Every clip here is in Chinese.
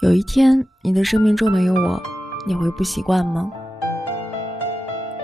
有一天，你的生命中没有我，你会不习惯吗？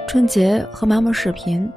春节和妈妈视频，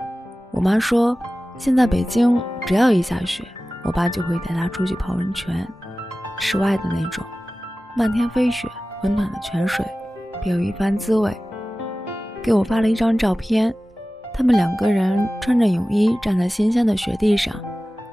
我妈说，现在北京只要一下雪，我爸就会带她出去泡温泉，室外的那种，漫天飞雪，温暖的泉水，别有一番滋味。给我发了一张照片，他们两个人穿着泳衣站在新鲜的雪地上，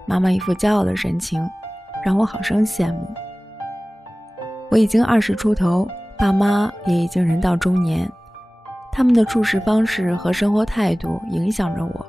妈妈一副骄傲的神情，让我好生羡慕。我已经二十出头，爸妈也已经人到中年，他们的处事方式和生活态度影响着我，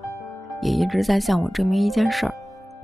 也一直在向我证明一件事儿：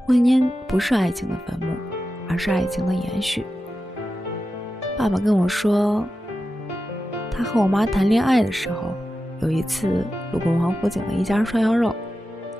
婚姻不是爱情的坟墓，而是爱情的延续。爸爸跟我说，他和我妈谈恋爱的时候，有一次路过王府井的一家涮羊肉，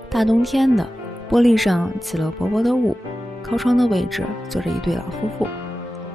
大冬天的，玻璃上起了薄薄的雾，靠窗的位置坐着一对老夫妇。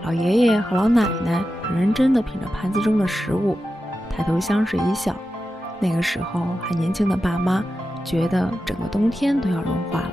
老爷爷和老奶奶很认真地品着盘子中的食物，抬头相视一笑。那个时候还年轻的爸妈觉得整个冬天都要融化了。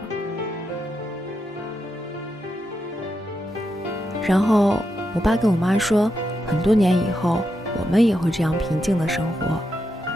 然后我爸跟我妈说，很多年以后我们也会这样平静的生活。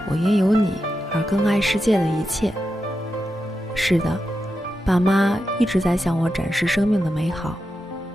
我因有你而更爱世界的一切。是的，爸妈一直在向我展示生命的美好。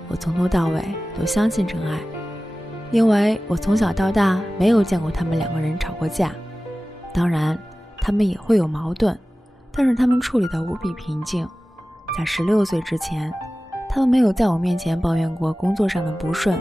我从头到尾都相信真爱，因为我从小到大没有见过他们两个人吵过架。当然，他们也会有矛盾，但是他们处理得无比平静。在十六岁之前，他们没有在我面前抱怨过工作上的不顺，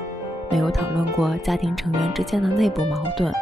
没有讨论过家庭成员之间的内部矛盾。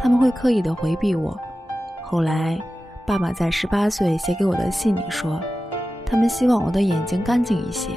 他们会刻意的回避我。后来，爸爸在十八岁写给我的信里说，他们希望我的眼睛干净一些。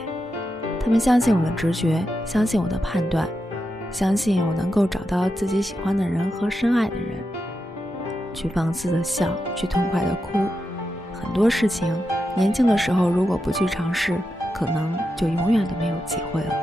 他们相信我的直觉，相信我的判断，相信我能够找到自己喜欢的人和深爱的人，去放肆的笑，去痛快的哭。很多事情，年轻的时候如果不去尝试，可能就永远都没有机会了。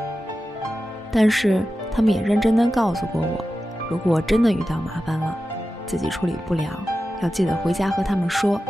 但是他们也认真的告诉过我，如果真的遇到麻烦了，自己处理不了，要记得回家和他们说，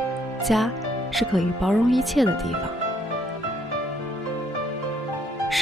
家是可以包容一切的地方。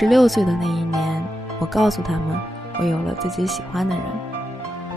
十六岁的那一年，我告诉他们，我有了自己喜欢的人。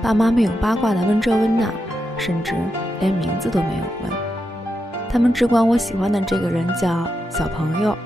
爸妈没有八卦的问这问那，甚至连名字都没有问。他们只管我喜欢的这个人叫小朋友。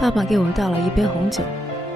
爸爸给我倒了一杯红酒，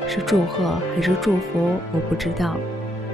是祝贺还是祝福，我不知道。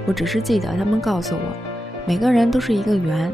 我只是记得他们告诉我，每个人都是一个圆。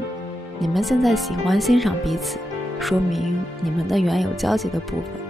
你们现在喜欢欣赏彼此，说明你们的缘有交集的部分。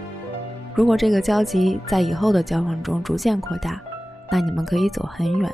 如果这个交集在以后的交往中逐渐扩大，那你们可以走很远。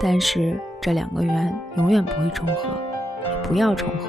但是这两个圆永远不会重合，也不要重合。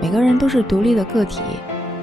每个人都是独立的个体，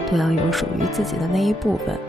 都要有属于自己的那一部分，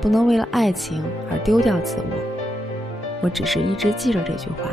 不能为了爱情而丢掉自我。我只是一直记着这句话：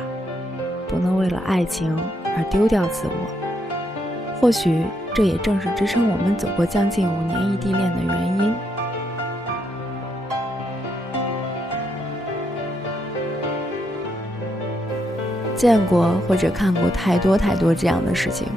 不能为了爱情而丢掉自我。或许这也正是支撑我们走过将近五年异地恋的原因。见过或者看过太多太多这样的事情，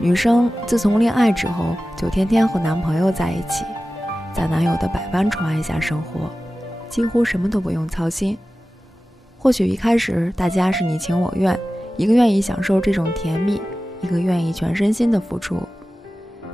女生自从恋爱之后，就天天和男朋友在一起，在男友的百般宠爱下生活，几乎什么都不用操心。或许一开始大家是你情我愿，一个愿意享受这种甜蜜，一个愿意全身心的付出，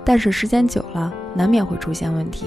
但是时间久了，难免会出现问题，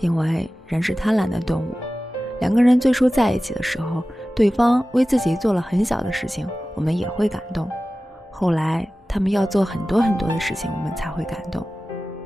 因为人是贪婪的动物。两个人最初在一起的时候。对方为自己做了很小的事情，我们也会感动。后来他们要做很多很多的事情，我们才会感动。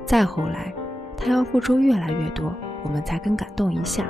再后来，他要付出越来越多，我们才肯感动一下。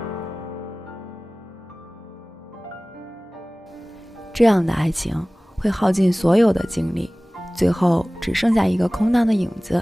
这样的爱情会耗尽所有的精力，最后只剩下一个空荡的影子。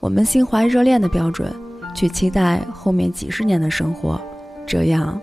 我们心怀热恋的标准，去期待后面几十年的生活，这样。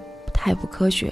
太不科学，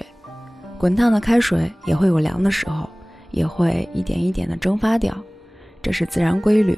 滚烫的开水也会有凉的时候，也会一点一点的蒸发掉，这是自然规律。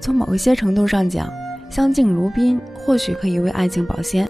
从某一些程度上讲，相敬如宾或许可以为爱情保鲜。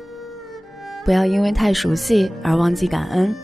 不要因为太熟悉而忘记感恩，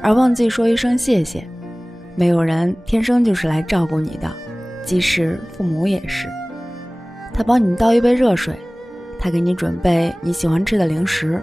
而忘记说一声谢谢。没有人天生就是来照顾你的，即使父母也是。他帮你倒一杯热水，他给你准备你喜欢吃的零食。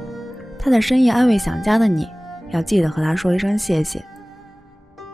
他在深夜安慰想家的你，要记得和他说一声谢谢。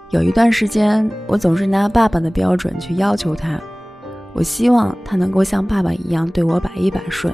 有一段时间，我总是拿爸爸的标准去要求他，我希望他能够像爸爸一样对我百依百顺。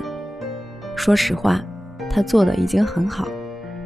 说实话，他做的已经很好，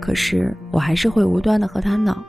可是我还是会无端的和他闹，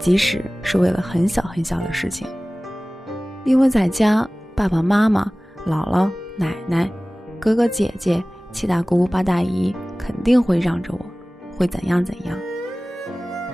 即使是为了很小很小的事情。因为在家，爸爸妈妈、姥姥、奶奶、哥哥姐姐、七大姑八大姨肯定会让着我，会怎样怎样。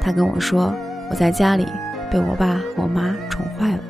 他跟我说，我在家里被我爸和我妈宠坏了，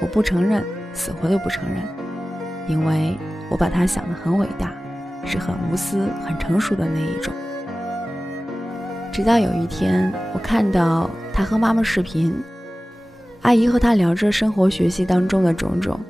我不承认，死活都不承认，因为我把他想得很伟大。是很无私、很成熟的那一种。直到有一天，我看到他和妈妈视频，阿姨和他聊着生活、学习当中的种种，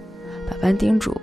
百般叮嘱。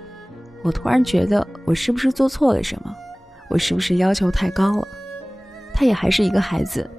我突然觉得，我是不是做错了什么？我是不是要求太高了？他也还是一个孩子，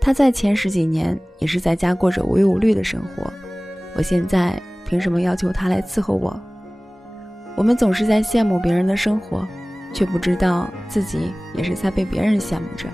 他在前十几年也是在家过着无忧无虑的生活。我现在凭什么要求他来伺候我？我们总是在羡慕别人的生活。却不知道自己也是在被别人羡慕着。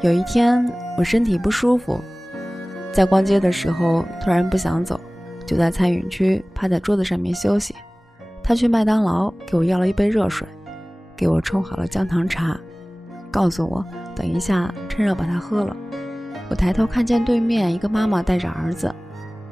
有一天，我身体不舒服，在逛街的时候突然不想走，就在餐饮区趴在桌子上面休息。他去麦当劳给我要了一杯热水，给我冲好了姜糖茶，告诉我等一下趁热把它喝了。我抬头看见对面一个妈妈带着儿子，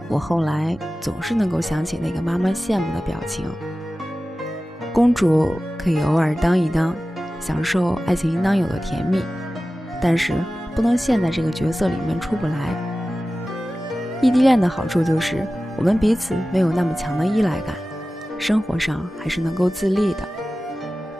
我后来总是能够想起那个妈妈羡慕的表情。公主可以偶尔当一当，享受爱情应当有的甜蜜，但是不能陷在这个角色里面出不来。异地恋的好处就是我们彼此没有那么强的依赖感，生活上还是能够自立的。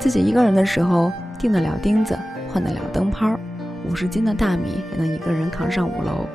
自己一个人的时候钉得了钉子，换得了灯泡，五十斤的大米也能一个人扛上五楼。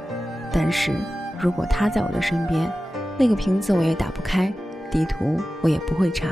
但是如果他在我的身边，那个瓶子我也打不开，地图我也不会查。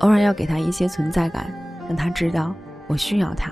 偶尔要给他一些存在感，让他知道我需要他。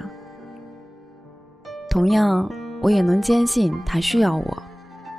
同样，我也能坚信他需要我。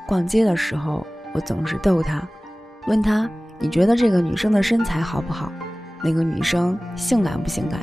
逛街的时候，我总是逗他，问他：“你觉得这个女生的身材好不好？那个女生性感不性感？”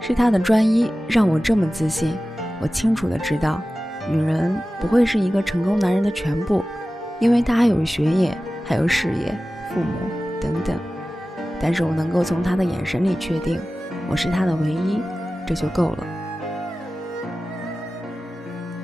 是他的专一让我这么自信。我清楚的知道，女人不会是一个成功男人的全部，因为他还有学业，还有事业、父母等等。但是我能够从他的眼神里确定，我是他的唯一，这就够了。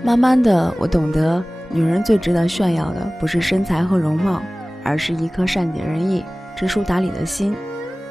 慢慢的，我懂得，女人最值得炫耀的不是身材和容貌，而是一颗善解人意、知书达理的心。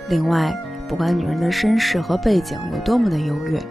另外，不管女人的身世和背景有多么的优越，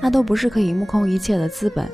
那都不是可以目空一切的资本。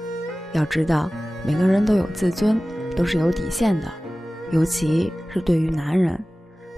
要知道，每个人都有自尊，都是有底线的，尤其是对于男人。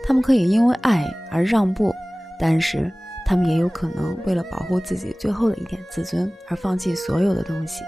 他们可以因为爱而让步，但是他们也有可能为了保护自己最后的一点自尊而放弃所有的东西。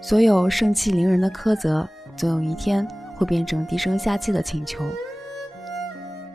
所有盛气凌人的苛责，总有一天会变成低声下气的请求。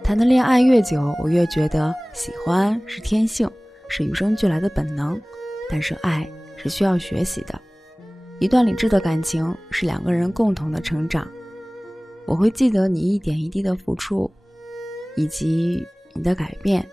谈的恋爱越久，我越觉得喜欢是天性，是与生俱来的本能，但是爱是需要学习的。一段理智的感情是两个人共同的成长。我会记得你一点一滴的付出。以及你的改变，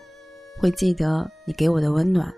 会记得你给我的温暖。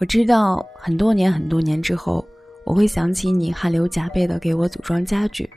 我知道很多年很多年之后，我会想起你汗流浃背的给我组装家具，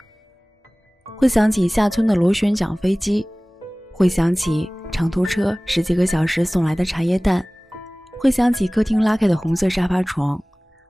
会想起下村的螺旋桨飞机，会想起长途车十几个小时送来的茶叶蛋，会想起客厅拉开的红色沙发床，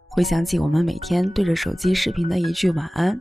会想起我们每天对着手机视频的一句晚安。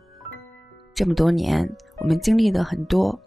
这么多年。我们经历的很多，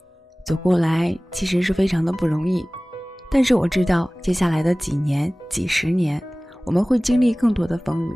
走过来其实是非常的不容易，但是我知道接下来的几年、几十年，我们会经历更多的风雨，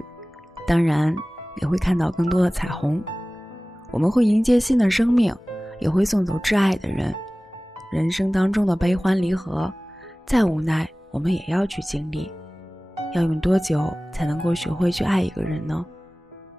当然也会看到更多的彩虹。我们会迎接新的生命，也会送走挚爱的人。人生当中的悲欢离合，再无奈我们也要去经历。要用多久才能够学会去爱一个人呢？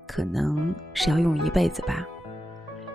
可能是要用一辈子吧。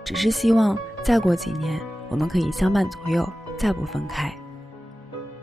只是希望再过几年，我们可以相伴左右，再不分开。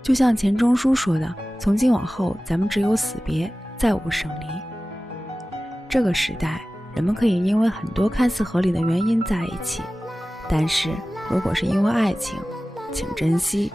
就像钱钟书说的：“从今往后，咱们只有死别，再无生离。”这个时代，人们可以因为很多看似合理的原因在一起，但是如果是因为爱情，请珍惜。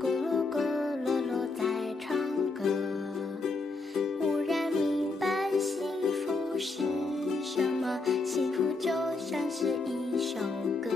咕噜咕噜噜在唱歌，忽然明白幸福是什么，幸福就像是一首歌，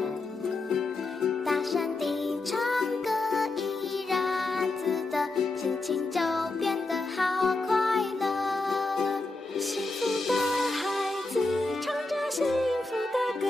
大声地唱歌，怡然自得，心情就变得好快乐。幸福的孩子唱着幸福的歌，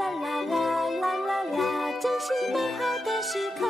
啦啦啦啦啦啦，珍惜美好的时刻。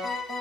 Bye.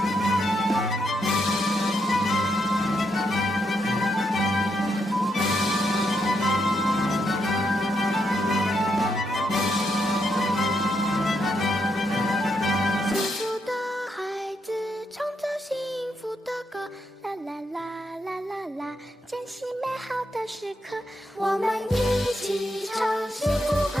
好的时刻，我们一起唱幸福。